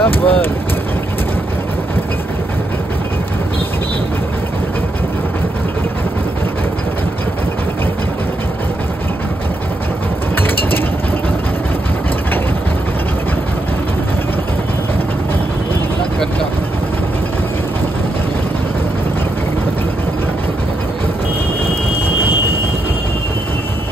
Jawohl.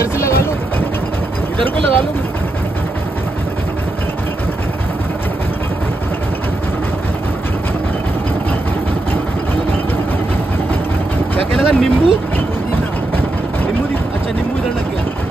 इधर से लगा लो। इधर को लगा लो। क्या कहना था नींबू? नींबू अच्छा नींबू इधर लग गया।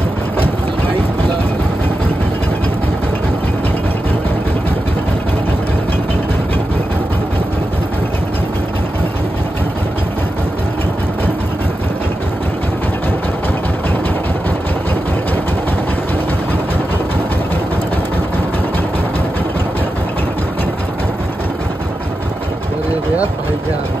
भैया हूँ।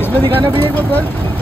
इसमें दिखाना भैया एक बार